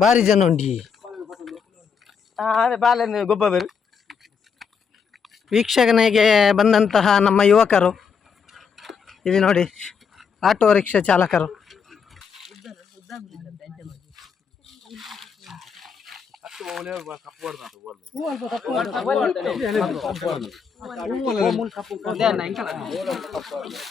ಭಾರಿ ಜನ ಉಂಡಿ ಅದೇ ಬಾಲೆನು ಗೊಬ್ಬ ವೀಕ್ಷಕನಿಗೆ ಬಂದಂತಹ ನಮ್ಮ ಯುವಕರು ಇಲ್ಲಿ ನೋಡಿ ಆಟೋ ರಿಕ್ಷಾ ಚಾಲಕರು.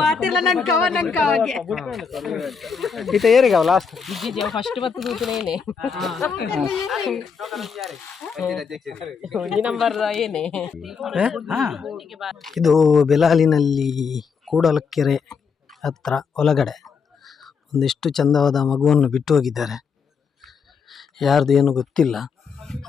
ಮಾತಿಲ್ಲ ನಂಗೆ ಕವ ನಂಗೆ ಕವಗೆ. ಈತ ಏರಿಗಾವ ಲಾಸ್ಟ್ ಫಸ್ಟ್ ಬತ್ತು ನಂಬರ್ ಏನೇ? ಇದು ಬೆಲಾಲಿನಲ್ಲಿ ಕೂಡಲಕೆರೆ ಹತ್ರ ಒಳಗಡೆ ಒಂದಿಷ್ಟು ಚಂದವಾದ ಮಗುವನ್ನು ಬಿಟ್ಟು ಹೋಗಿದ್ದಾರೆ. ಯಾರ್ದು ಏನು ಗೊತ್ತಿಲ್ಲ.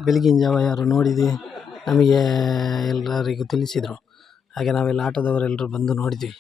ಬೆಳಗಿನ ಜಾವ ಯಾರು ನೋಡಿದೆ ನಮಗೆ ಎಲ್ಲರಿಗೂ ತಿಳಿಸಿದರು. ಹಾಗೆ ನಾವೆಲ್ಲ ಆಟೋದವರೆಲ್ಲರೂ ಬಂದು ನೋಡಿದ್ವಿ.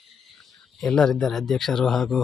ಎಲ್ಲರಿದ್ದಾರೆ, ಅಧ್ಯಕ್ಷರು ಹಾಗೂ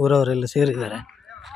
ಊರವರೆಲ್ಲ ಸೇರಿದ್ದಾರೆ.